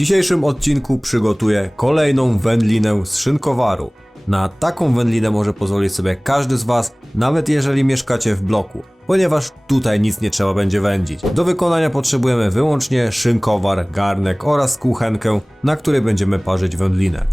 dzisiejszym odcinku przygotuję kolejną wędlinę z szynkowaru. Na taką wędlinę może pozwolić sobie każdy z Was, nawet jeżeli mieszkacie w bloku, ponieważ tutaj nic nie trzeba będzie wędzić. Do wykonania potrzebujemy wyłącznie szynkowar, garnek oraz kuchenkę, na której będziemy parzyć wędlinę.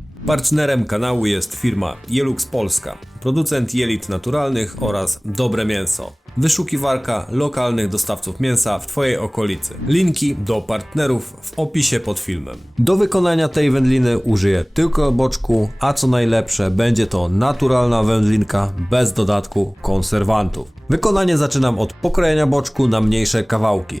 Partnerem kanału jest firma Jelux Polska, producent jelit naturalnych oraz dobre mięso. Wyszukiwarka lokalnych dostawców mięsa w Twojej okolicy. Linki do partnerów w opisie pod filmem. Do wykonania tej wędliny użyję tylko boczku, a co najlepsze, będzie to naturalna wędlinka bez dodatku konserwantów. Wykonanie zaczynam od pokrojenia boczku na mniejsze kawałki.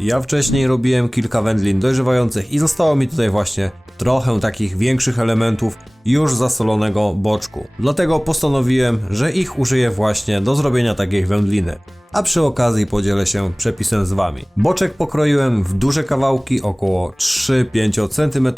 Ja wcześniej robiłem kilka wędlin dojrzewających i zostało mi tutaj właśnie trochę takich większych elementów już zasolonego boczku. Dlatego postanowiłem, że ich użyję właśnie do zrobienia takiej wędliny. A przy okazji podzielę się przepisem z Wami. Boczek pokroiłem w duże kawałki, około 3-5 cm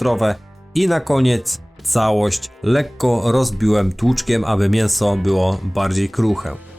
i na koniec całość lekko rozbiłem tłuczkiem, aby mięso było bardziej kruche.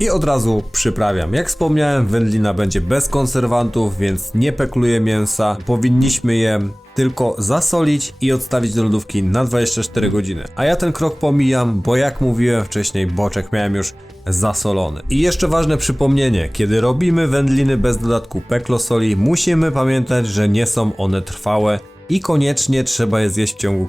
I od razu przyprawiam. Jak wspomniałem, wędlina będzie bez konserwantów, więc nie pekluję mięsa. Powinniśmy je tylko zasolić i odstawić do lodówki na 24 godziny. A ja ten krok pomijam, bo jak mówiłem wcześniej, boczek miałem już zasolony. I jeszcze ważne przypomnienie, kiedy robimy wędliny bez dodatku peklosoli, musimy pamiętać, że nie są one trwałe i koniecznie trzeba je zjeść w ciągu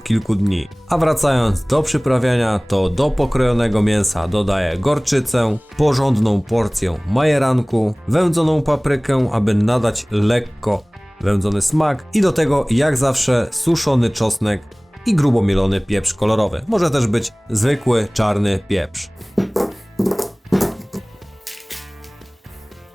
kilku dni. A wracając do przyprawiania, to do pokrojonego mięsa dodaję gorczycę, porządną porcję majeranku, wędzoną paprykę, aby nadać lekko wędzony smak i do tego jak zawsze suszony czosnek i grubo mielony pieprz kolorowy. Może też być zwykły czarny pieprz.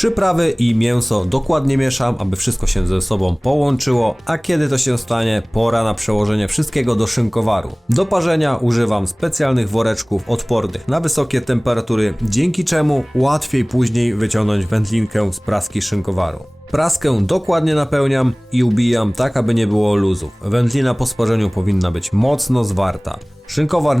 Przyprawy i mięso dokładnie mieszam, aby wszystko się ze sobą połączyło, a kiedy to się stanie, pora na przełożenie wszystkiego do szynkowaru. Do parzenia używam specjalnych woreczków odpornych na wysokie temperatury, dzięki czemu łatwiej później wyciągnąć wędlinkę z praski szynkowaru. Praskę dokładnie napełniam i ubijam tak, aby nie było luzów. Wędlina po sparzeniu powinna być mocno zwarta. Szynkowar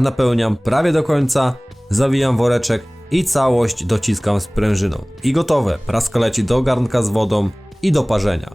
napełniam prawie do końca, zawijam woreczek i całość dociskam sprężyną. I gotowe, praska leci do garnka z wodą i do parzenia.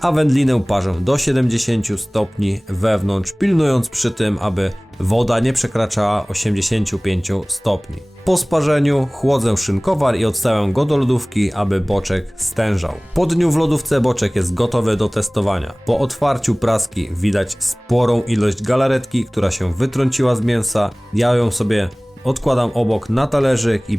A wędlinę parzę do 70 stopni wewnątrz, pilnując przy tym, aby woda nie przekraczała 85 stopni. Po sparzeniu chłodzę szynkowar i odstawiam go do lodówki, aby boczek stężał. Po dniu w lodówce boczek jest gotowy do testowania. Po otwarciu praski widać sporą ilość galaretki, która się wytrąciła z mięsa. Ja ją sobie odkładam obok na talerzyk i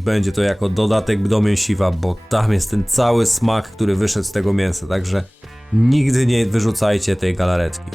będzie to jako dodatek do mięsiwa, bo tam jest ten cały smak, który wyszedł z tego mięsa, także nigdy nie wyrzucajcie tej galaretki.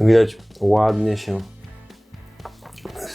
Widać ładnie się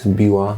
zbiła.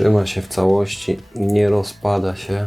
Trzyma się w całości, nie rozpada się.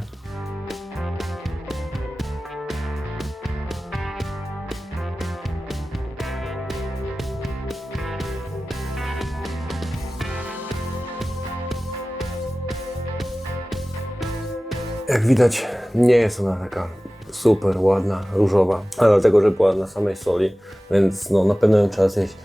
Jak widać, nie jest ona taka super ładna, różowa, ale dlatego, że była na samej soli, więc no, na pewno ją trzeba zjeść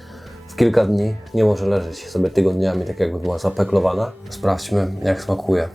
kilka dni. Nie może leżeć sobie tygodniami, tak jakby była zapeklowana. Sprawdźmy, jak smakuje.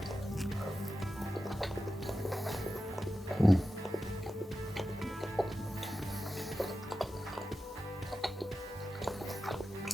Mm.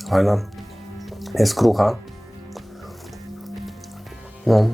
Fajna. Jest krucha. No.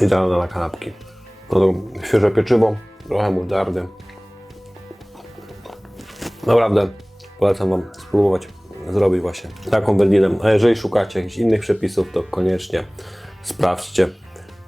Idealna na kanapki. No to świeże pieczywo, trochę musztardy. Naprawdę polecam Wam spróbować zrobić właśnie taką wędlinę. A jeżeli szukacie jakichś innych przepisów, to koniecznie sprawdźcie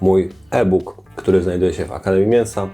mój e-book, który znajduje się w Akademii Mięsa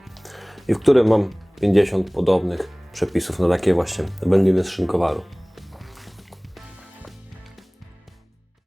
i w którym mam 50 podobnych przepisów na takie właśnie wędliny z szynkowaru.